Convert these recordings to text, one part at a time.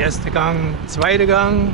Erster Gang, zweiter Gang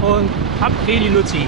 und ab geht die Luzi.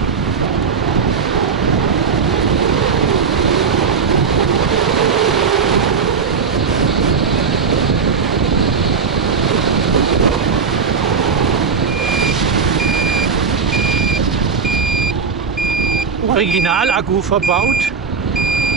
Original-Akku verbaut,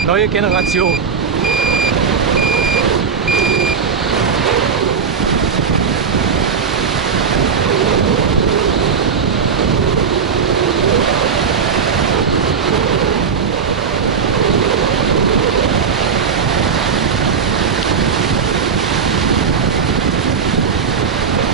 neue Generation.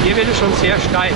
Hier wird es schon sehr steil.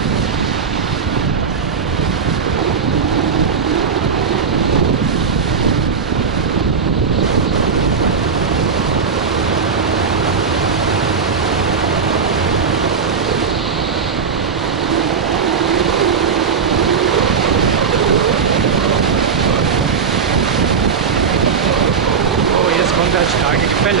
Starke Gefälle.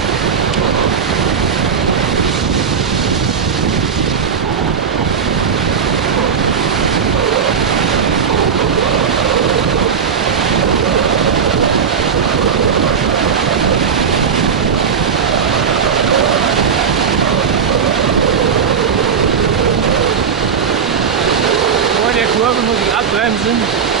Vor der Kurve muss ich abbremsen.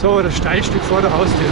So, das Steilstück vor der Haustür.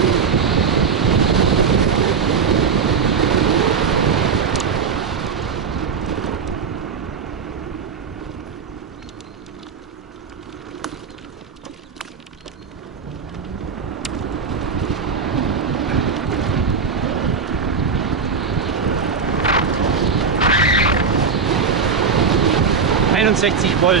Einundsechzig Volt.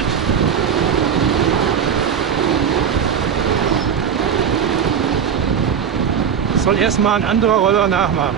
Soll erstmal ein anderer Roller nachmachen.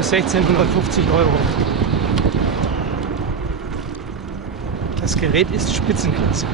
Für 1650 Euro. Das Gerät ist Spitzenklasse.